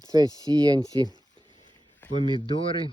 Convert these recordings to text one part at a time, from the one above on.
Це сіянці помідори.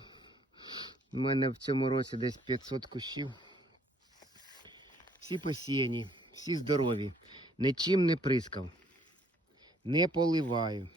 У мене в цьому році десь 500 кущів. Всі посіяні, всі здорові. Нічим не прискав. Не поливаю.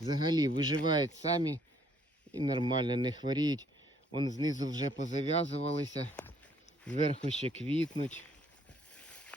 Взагалі виживають самі і нормально не хворіють. Вон знизу вже позав'язувалися, зверху ще квітнуть.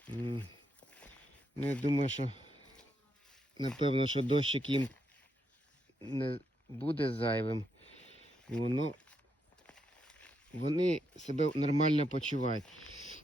Ну, я думаю, що напевно, що дощик їм не буде зайвим. Воно вони себе нормально почувають.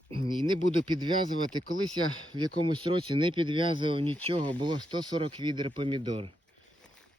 І не буду підв'язувати. Колись я в якомусь році не підв'язував нічого, було 140 відер помідор.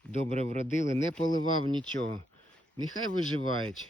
Добре вродили, не поливав нічого. Нехай виживають.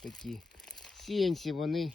Такі сіянці, вони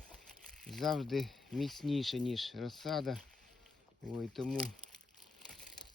завжди міцніші, ніж розсада. Ой, тому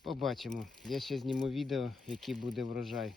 побачимо. Я ще зніму відео, який буде врожай.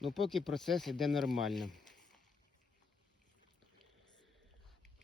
Ну поки процес йде нормально.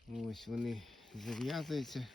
Ось вони зав'язуються.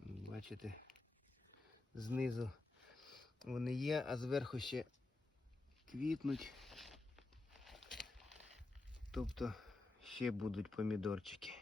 Бачите, знизу вони є, а зверху ще квітнуть. Тобто ще будуть помідорчики.